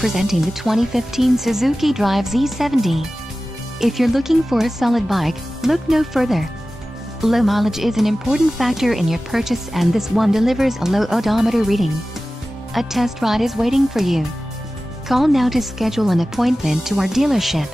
presenting the 2015 Suzuki DR-Z70. If you're looking for a solid bike, look no further. Low mileage is an important factor in your purchase and this one delivers a low odometer reading. A test ride is waiting for you. Call now to schedule an appointment to our dealership.